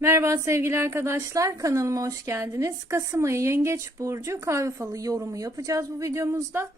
Merhaba sevgili arkadaşlar kanalıma hoş geldiniz. Kasım ayı Yengeç Burcu kahve falı yorumu yapacağız bu videomuzda.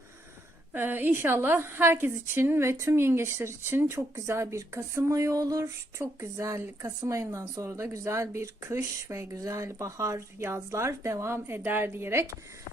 Ee, inşallah herkes için ve tüm yengeçler için çok güzel bir Kasım ayı olur. Çok güzel Kasım ayından sonra da güzel bir kış ve güzel bahar yazlar devam eder diyerek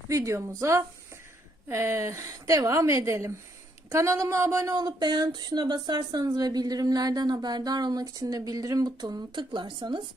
videomuza e, devam edelim. Kanalıma abone olup beğen tuşuna basarsanız ve bildirimlerden haberdar olmak için de bildirim butonunu tıklarsanız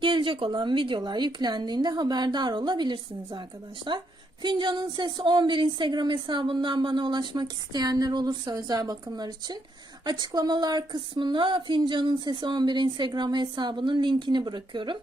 gelecek olan videolar yüklendiğinde haberdar olabilirsiniz arkadaşlar. Fincanın Sesi 11 Instagram hesabından bana ulaşmak isteyenler olursa özel bakımlar için açıklamalar kısmına Fincanın Sesi 11 Instagram hesabının linkini bırakıyorum.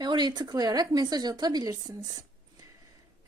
Ve orayı tıklayarak mesaj atabilirsiniz.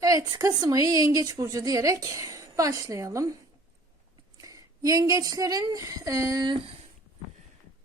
Evet Kasım ayı Yengeç Burcu diyerek başlayalım. Yengeçlerin e,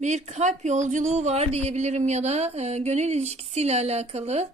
bir kalp yolculuğu var diyebilirim ya da e, gönül ilişkisiyle alakalı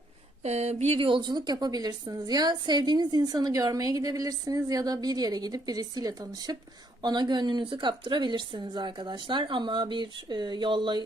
e, bir yolculuk yapabilirsiniz. Ya sevdiğiniz insanı görmeye gidebilirsiniz ya da bir yere gidip birisiyle tanışıp ona gönlünüzü kaptırabilirsiniz arkadaşlar. Ama bir e, yolla e,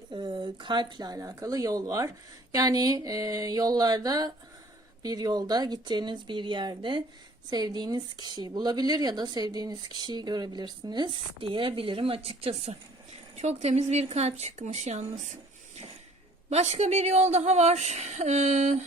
kalple alakalı yol var. Yani e, yollarda bir yolda gideceğiniz bir yerde sevdiğiniz kişiyi bulabilir ya da sevdiğiniz kişiyi görebilirsiniz diyebilirim açıkçası. Çok temiz bir kalp çıkmış yalnız. Başka bir yol daha var. Ee,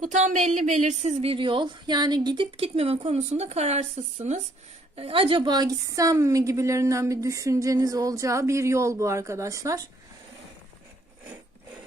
bu tam belli belirsiz bir yol. Yani gidip gitmeme konusunda kararsızsınız. Ee, acaba gitsem mi gibilerinden bir düşünceniz olacağı bir yol bu arkadaşlar.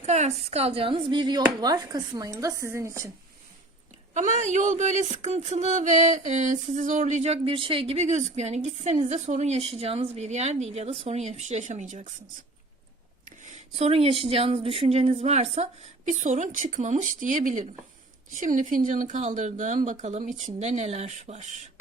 Kararsız kalacağınız bir yol var Kasım ayında sizin için. Ama yol böyle sıkıntılı ve e, sizi zorlayacak bir şey gibi gözükmüyor. Yani gitseniz de sorun yaşayacağınız bir yer değil ya da sorun yaş- yaşamayacaksınız. Sorun yaşayacağınız düşünceniz varsa bir sorun çıkmamış diyebilirim. Şimdi fincanı kaldırdım. Bakalım içinde neler var.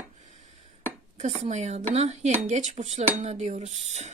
Kasım ayı adına yengeç burçlarına diyoruz.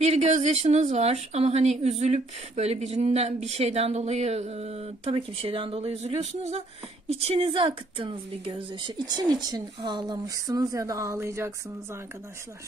Bir gözyaşınız var ama hani üzülüp böyle birinden bir şeyden dolayı e, tabii ki bir şeyden dolayı üzülüyorsunuz da içinize akıttığınız bir gözyaşı. İçin için ağlamışsınız ya da ağlayacaksınız arkadaşlar.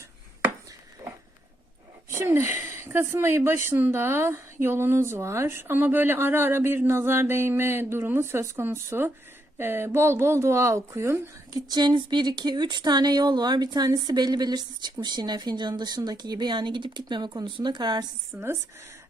Şimdi Kasım ayı başında yolunuz var ama böyle ara ara bir nazar değme durumu söz konusu. Ee, bol bol dua okuyun. Gideceğiniz 1, 2, 3 tane yol var. Bir tanesi belli belirsiz çıkmış yine fincanın dışındaki gibi. Yani gidip gitmeme konusunda kararsızsınız.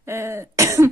Ee,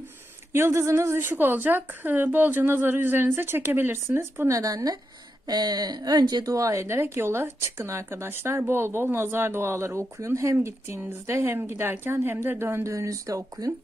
yıldızınız düşük olacak. Ee, bolca nazarı üzerinize çekebilirsiniz. Bu nedenle e, önce dua ederek yola çıkın arkadaşlar. Bol bol nazar duaları okuyun. Hem gittiğinizde hem giderken hem de döndüğünüzde okuyun.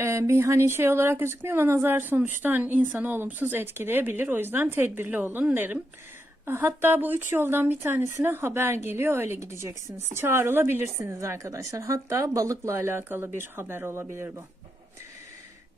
Ee, bir hani şey olarak gözükmüyor ama nazar sonuçta hani insanı olumsuz etkileyebilir. O yüzden tedbirli olun derim. Hatta bu üç yoldan bir tanesine haber geliyor öyle gideceksiniz. Çağrılabilirsiniz arkadaşlar. Hatta balıkla alakalı bir haber olabilir bu.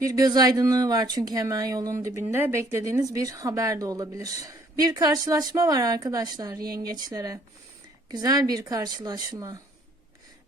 Bir göz aydınlığı var çünkü hemen yolun dibinde. Beklediğiniz bir haber de olabilir. Bir karşılaşma var arkadaşlar yengeçlere. Güzel bir karşılaşma.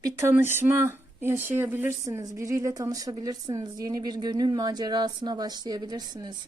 Bir tanışma yaşayabilirsiniz. Biriyle tanışabilirsiniz. Yeni bir gönül macerasına başlayabilirsiniz.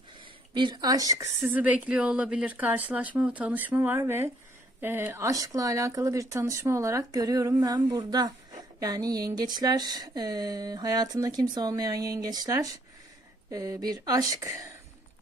Bir aşk sizi bekliyor olabilir. Karşılaşma tanışma var ve e, aşkla alakalı bir tanışma olarak görüyorum ben burada. Yani yengeçler, e, hayatında kimse olmayan yengeçler e, bir aşk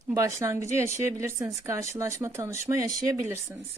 başlangıcı yaşayabilirsiniz. Karşılaşma, tanışma yaşayabilirsiniz.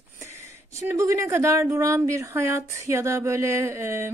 Şimdi bugüne kadar duran bir hayat ya da böyle e,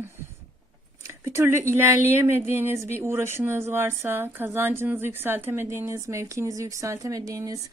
bir türlü ilerleyemediğiniz bir uğraşınız varsa, kazancınızı yükseltemediğiniz, mevkinizi yükseltemediğiniz,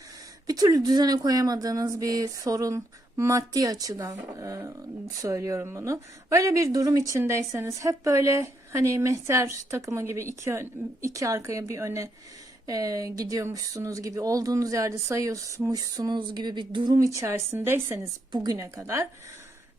bir türlü düzene koyamadığınız bir sorun, maddi açıdan e, söylüyorum bunu. Öyle bir durum içindeyseniz hep böyle hani mehter takımı gibi iki, iki arkaya bir öne e, gidiyormuşsunuz gibi, olduğunuz yerde sayıyormuşsunuz gibi bir durum içerisindeyseniz bugüne kadar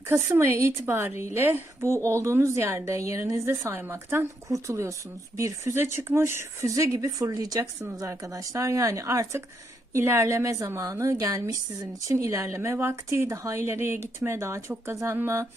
Kasım ayı itibariyle bu olduğunuz yerde yerinizde saymaktan kurtuluyorsunuz. Bir füze çıkmış, füze gibi fırlayacaksınız arkadaşlar. Yani artık ilerleme zamanı gelmiş sizin için. ilerleme vakti, daha ileriye gitme, daha çok kazanma,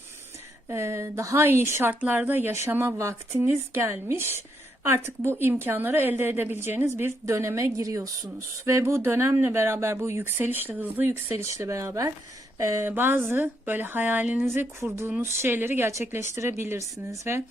daha iyi şartlarda yaşama vaktiniz gelmiş. Artık bu imkanları elde edebileceğiniz bir döneme giriyorsunuz. Ve bu dönemle beraber, bu yükselişle, hızlı yükselişle beraber e, bazı böyle hayalinizi kurduğunuz şeyleri gerçekleştirebilirsiniz ve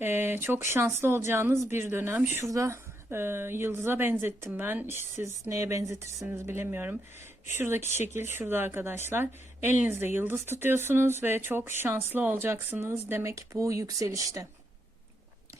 Ee, çok şanslı olacağınız bir dönem. Şurada e, yıldıza benzettim ben. Siz neye benzetirsiniz bilemiyorum. Şuradaki şekil şurada arkadaşlar. Elinizde yıldız tutuyorsunuz ve çok şanslı olacaksınız demek bu yükselişte.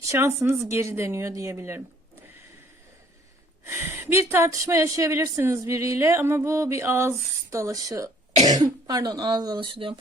Şansınız geri dönüyor diyebilirim. Bir tartışma yaşayabilirsiniz biriyle ama bu bir ağız dalaşı pardon ağız dalaşı diyorum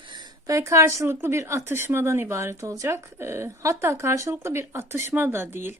ve karşılıklı bir atışmadan ibaret olacak. Ee, hatta karşılıklı bir atışma da değil.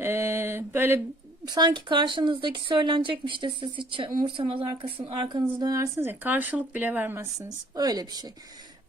Ee, böyle sanki karşınızdaki söylenecekmiş de siz hiç umursamaz arkasın, arkanızı dönersiniz ya karşılık bile vermezsiniz. Öyle bir şey.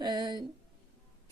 Ee,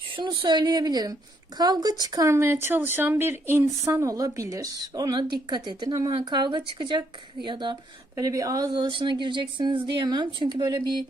şunu söyleyebilirim. Kavga çıkarmaya çalışan bir insan olabilir. Ona dikkat edin ama kavga çıkacak ya da böyle bir ağız alışına gireceksiniz diyemem. Çünkü böyle bir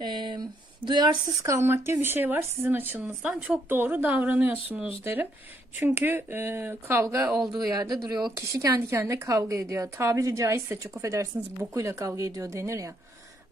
e, duyarsız kalmak diye bir şey var sizin açınızdan. Çok doğru davranıyorsunuz derim. Çünkü e, kavga olduğu yerde duruyor. O kişi kendi kendine kavga ediyor. Tabiri caizse çok affedersiniz bokuyla kavga ediyor denir ya.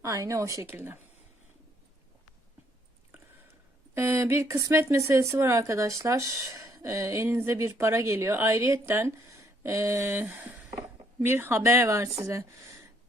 Aynı o şekilde. Ee, bir kısmet meselesi var arkadaşlar. Ee, elinize bir para geliyor. Ayrıyetten e, bir haber var size.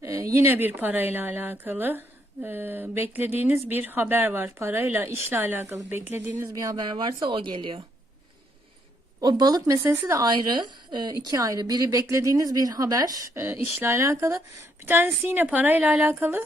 Ee, yine bir parayla alakalı. Ee, beklediğiniz bir haber var. Parayla, işle alakalı beklediğiniz bir haber varsa o geliyor. O balık meselesi de ayrı. Ee, iki ayrı. Biri beklediğiniz bir haber e, işle alakalı. Bir tanesi yine parayla alakalı.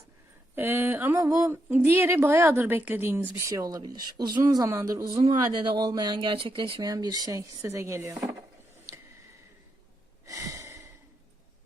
Ee, ama bu diğeri bayağıdır beklediğiniz bir şey olabilir. Uzun zamandır, uzun vadede olmayan, gerçekleşmeyen bir şey size geliyor.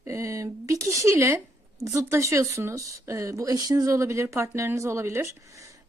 Ee, bir kişiyle zıtlaşıyorsunuz. Ee, bu eşiniz olabilir, partneriniz olabilir.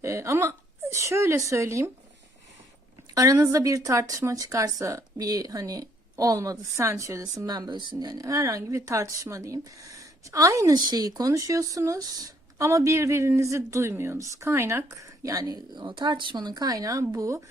Ee, ama şöyle söyleyeyim. Aranızda bir tartışma çıkarsa, bir hani olmadı, sen şöylesin, ben böylesin yani herhangi bir tartışma diyeyim. Aynı şeyi konuşuyorsunuz ama birbirinizi duymuyorsunuz. Kaynak yani o tartışmanın kaynağı bu.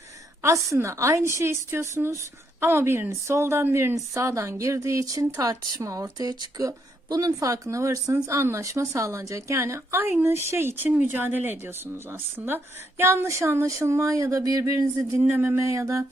Aslında aynı şey istiyorsunuz ama biriniz soldan biriniz sağdan girdiği için tartışma ortaya çıkıyor. Bunun farkına varırsanız anlaşma sağlanacak. Yani aynı şey için mücadele ediyorsunuz aslında. Yanlış anlaşılma ya da birbirinizi dinlememe ya da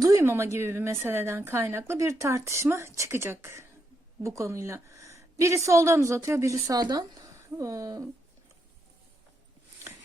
duymama gibi bir meseleden kaynaklı bir tartışma çıkacak bu konuyla. Biri soldan uzatıyor, biri sağdan.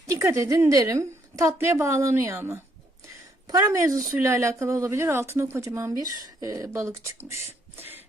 Dikkat edin derim. Tatlıya bağlanıyor ama. Para mevzusuyla alakalı olabilir. Altına kocaman bir e, balık çıkmış.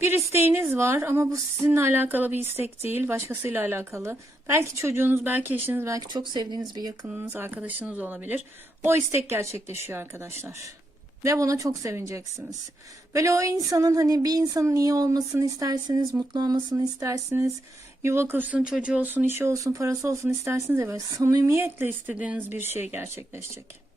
Bir isteğiniz var ama bu sizinle alakalı bir istek değil. Başkasıyla alakalı. Belki çocuğunuz, belki eşiniz, belki çok sevdiğiniz bir yakınınız, arkadaşınız olabilir. O istek gerçekleşiyor arkadaşlar. Ve buna çok sevineceksiniz. Böyle o insanın hani bir insanın iyi olmasını istersiniz, mutlu olmasını istersiniz. Yuva kursun, çocuğu olsun, işi olsun, parası olsun istersiniz ya böyle samimiyetle istediğiniz bir şey gerçekleşecek.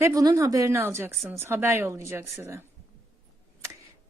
Ve bunun haberini alacaksınız. Haber yollayacak size.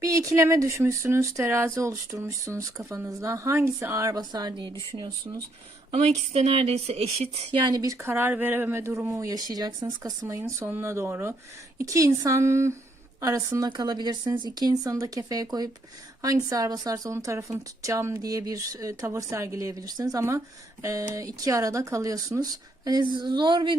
Bir ikileme düşmüşsünüz, terazi oluşturmuşsunuz kafanızda. Hangisi ağır basar diye düşünüyorsunuz. Ama ikisi de neredeyse eşit. Yani bir karar verememe durumu yaşayacaksınız Kasım ayının sonuna doğru. İki insan arasında kalabilirsiniz. İki insanı da kefeye koyup hangisi ağır basarsa onun tarafını tutacağım diye bir e, tavır sergileyebilirsiniz. Ama e, iki arada kalıyorsunuz. Hani zor bir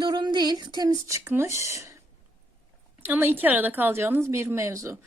durum değil. Temiz çıkmış. Ama iki arada kalacağınız bir mevzu.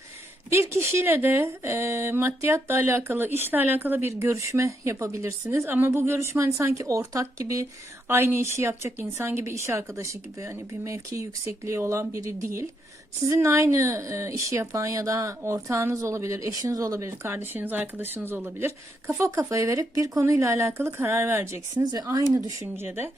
Bir kişiyle de e, maddiyatla alakalı, işle alakalı bir görüşme yapabilirsiniz. Ama bu görüşme hani sanki ortak gibi, aynı işi yapacak insan gibi, iş arkadaşı gibi. Hani bir mevki yüksekliği olan biri değil. Sizinle aynı e, işi yapan ya da ortağınız olabilir, eşiniz olabilir, kardeşiniz, arkadaşınız olabilir. Kafa kafaya verip bir konuyla alakalı karar vereceksiniz ve aynı düşüncede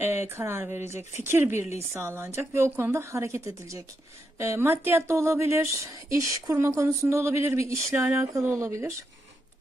e, karar verecek, fikir birliği sağlanacak ve o konuda hareket edilecek. E, maddiyat da olabilir, iş kurma konusunda olabilir, bir işle alakalı olabilir.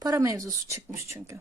Para mevzusu çıkmış çünkü.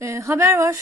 E, haber var.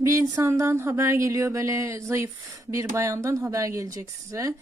Bir insandan haber geliyor. Böyle zayıf bir bayandan haber gelecek size.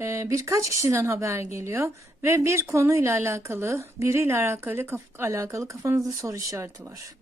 E, birkaç kişiden haber geliyor. Ve bir konuyla alakalı, biriyle alakalı, kaf alakalı kafanızda soru işareti var.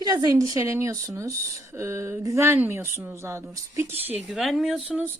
Biraz endişeleniyorsunuz, e, güvenmiyorsunuz daha doğrusu. Bir kişiye güvenmiyorsunuz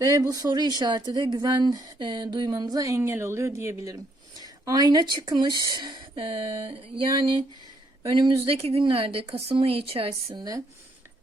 ve bu soru işareti de güven e, duymanıza engel oluyor diyebilirim. Ayna çıkmış, e, yani önümüzdeki günlerde Kasım ayı içerisinde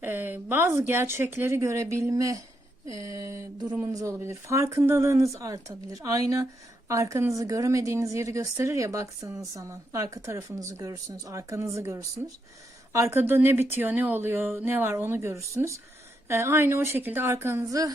e, bazı gerçekleri görebilme e, durumunuz olabilir. Farkındalığınız artabilir. Ayna arkanızı göremediğiniz yeri gösterir ya baktığınız zaman. Arka tarafınızı görürsünüz, arkanızı görürsünüz. Arkada ne bitiyor, ne oluyor, ne var onu görürsünüz. E, aynı o şekilde arkanızı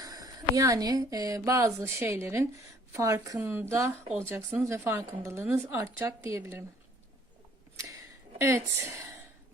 yani e, bazı şeylerin farkında olacaksınız ve farkındalığınız artacak diyebilirim. Evet.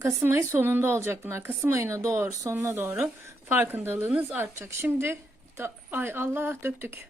Kasım ayı sonunda olacak bunlar. Kasım ayına doğru, sonuna doğru farkındalığınız artacak. Şimdi da, ay Allah döktük.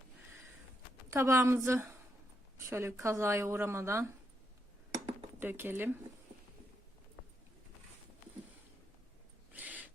Tabağımızı şöyle kazaya uğramadan dökelim.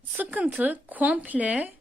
Sıkıntı komple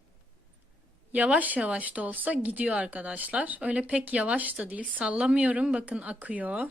yavaş yavaş da olsa gidiyor arkadaşlar. Öyle pek yavaş da değil. Sallamıyorum. Bakın akıyor.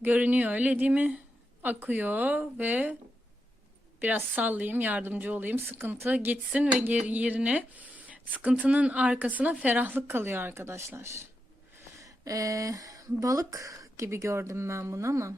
Görünüyor öyle değil mi? Akıyor ve biraz sallayayım, yardımcı olayım. Sıkıntı gitsin ve yerine sıkıntının arkasına ferahlık kalıyor arkadaşlar. Ee, balık gibi gördüm ben bunu ama.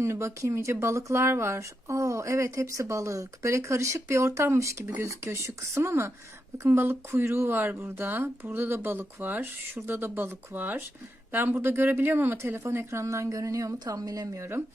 Şimdi bakayım iyice balıklar var. Aa evet hepsi balık. Böyle karışık bir ortammış gibi gözüküyor şu kısım ama bakın balık kuyruğu var burada. Burada da balık var. Şurada da balık var. Ben burada görebiliyorum ama telefon ekranından görünüyor mu tam bilemiyorum.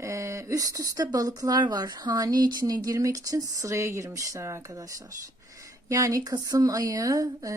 Ee, üst üste balıklar var. Hane içine girmek için sıraya girmişler arkadaşlar. Yani Kasım ayı e,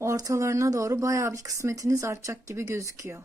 ortalarına doğru bayağı bir kısmetiniz artacak gibi gözüküyor.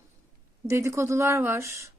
Dedikodular var.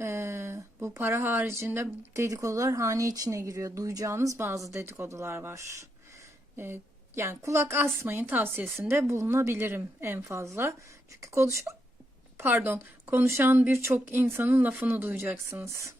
Ee, bu para haricinde dedikodular hane içine giriyor. Duyacağınız bazı dedikodular var. Ee, yani kulak asmayın tavsiyesinde bulunabilirim en fazla. Çünkü konuş pardon konuşan birçok insanın lafını duyacaksınız.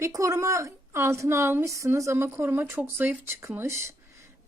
Bir koruma altına almışsınız ama koruma çok zayıf çıkmış.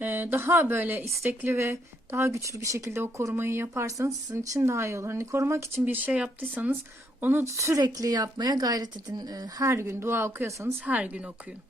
Ee, daha böyle istekli ve daha güçlü bir şekilde o korumayı yaparsanız sizin için daha iyi olur. Hani korumak için bir şey yaptıysanız onu sürekli yapmaya gayret edin. Ee, her gün dua okuyorsanız her gün okuyun.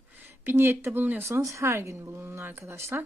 Bir niyette bulunuyorsanız her gün bulunun arkadaşlar.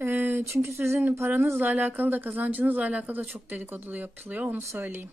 Ee, çünkü sizin paranızla alakalı da kazancınızla alakalı da çok dedikodu yapılıyor onu söyleyeyim.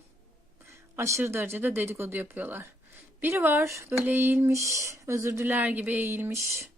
Aşırı derecede dedikodu yapıyorlar. Biri var böyle eğilmiş, özür diler gibi eğilmiş.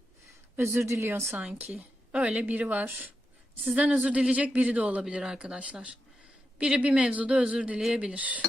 Özür diliyor sanki. Öyle biri var. Sizden özür dileyecek biri de olabilir arkadaşlar. Biri bir mevzuda özür dileyebilir.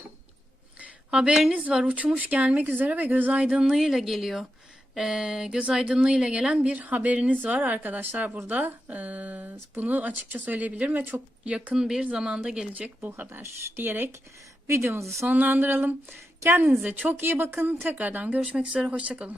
Haberiniz var uçmuş gelmek üzere ve göz aydınlığıyla geliyor. Ee, göz aydınlığıyla gelen bir haberiniz var arkadaşlar burada. Ee, bunu açıkça söyleyebilirim ve çok yakın bir zamanda gelecek bu haber diyerek videomuzu sonlandıralım. Kendinize çok iyi bakın. Tekrardan görüşmek üzere. Hoşçakalın.